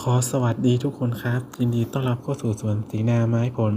ขอสวัสดีทุกคนครับ ยินดีต้อนรับเข้าสู่สวนสีนาไม้ผล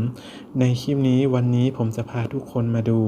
ในคลิปนี้วันนี้ผมจะพาทุกคนมาดู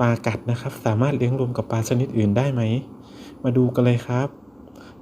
ปลากัดนะครับ สามารถเลี้ยงรวมกับปลาชนิดอื่นได้ไหม มาดูกันเลยครับ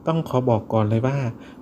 ต้องขอบอกก่อนเลยว่า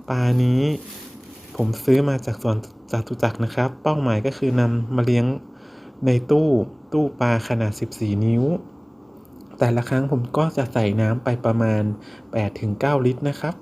ปลานี้ ผมซื้อมาจากสวนจตุจักรนะครับ เป้าหมายก็คือนำมาเลี้ยงในตู้ตู้ปลาขนาด 14 นิ้ว แต่ละครั้งผมก็จะใส่น้ำไปประมาณ 8-9 ลิตรนะครับ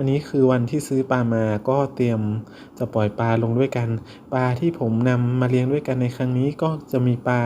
อันนี้คือวันที่ซื้อปลามาก็เตรียมจะปล่อยปลาลงด้วยกัน ปลาที่ผมนำมาเลี้ยงด้วยกันในครั้งนี้ก็จะมีปลา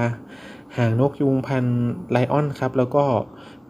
หางนกยูงพันไลออนครับ แล้วก็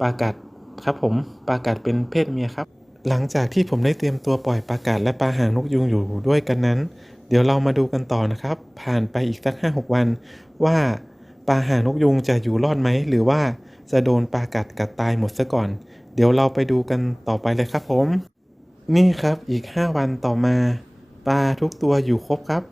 ปลากัดครับผมปลากัดเป็นเพศเมียครับ หลังจากที่ผมได้เตรียมตัวปล่อยปลากัดและปลาหางนกยูงอยู่ด้วยกันนั้น เดี๋ยวเรามาดูกันต่อนะครับ ผ่านไปอีกสัก5-6 วัน ว่าปลาหางนกยูงจะอยู่รอดไหมหรือว่าจะโดนปลากัดกัดตายหมดซะก่อน เดี๋ยวเราไปดูกันต่อไปเลยครับผม นี่ครับอีก 5 วันต่อมา ปลาทุกตัวอยู่ครบครับ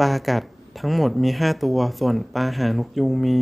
ปลากัดทั้งหมดมี 5 ตัว ส่วนปลาหางนกยูงมี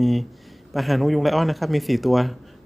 ปลาหางนกยูงไลออนนะครับมี 4 ตัว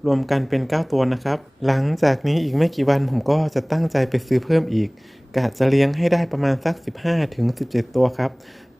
รวมกันเป็น 9 ตัวนะครับ หลังจากนี้อีกไม่กี่วันผมก็จะตั้งใจไปซื้อเพิ่มอีกกะจะเลี้ยงให้ได้ประมาณสัก 15ถึง17 ตัวครับ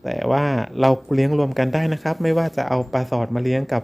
แต่ว่าเราเลี้ยงรวมกันได้นะครับ ไม่ว่าจะเอาปลาสอดมาเลี้ยงกับ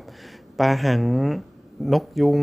ปลาหาง นกยุง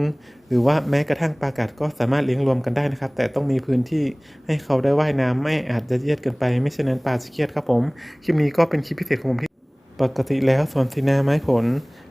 หรือว่าแม้กระทั่งปลากัดก็สามารถเลี้ยงรวมกันได้นะครับ แต่ต้องมีพื้นที่ให้เขาได้ว่ายน้ำไม่อาจจะเยียดเกินไป ไม่เช่นนั้นปลาจะเครียดครับผมคลิปนี้ก็เป็นคลิปพิเศษของผมที่ปกติแล้วสวนสีนาไม้ผล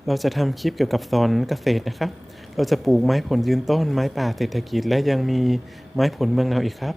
เราจะทำคลิปเกี่ยวกับสอนเกษตรนะครับ เราจะปลูกไม้ผลยืนต้นไม้ป่าเศรษฐกิจ และยังมีไม้ผลเมืองเนาอีกครับ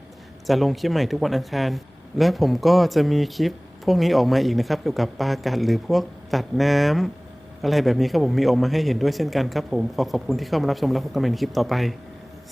จะลงคลิปใหม่ทุกวันอังคาร และผมก็จะมีคลิปพวกนี้ออกมาอีกนะครับ เกี่ยวกับปลากัดหรือพวกสัตว์น้ำ อะไรแบบนี้ครับผมมีออกมาให้เห็นด้วยเช่นกันครับผมขอขอบคุณที่เข้ามารับชมและพบกันใหม่ในคลิปต่อไป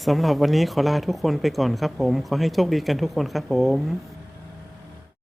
สำหรับวันนี้ขอลาทุกคนไปก่อนครับผม ขอให้โชคดีกันทุกคนครับผม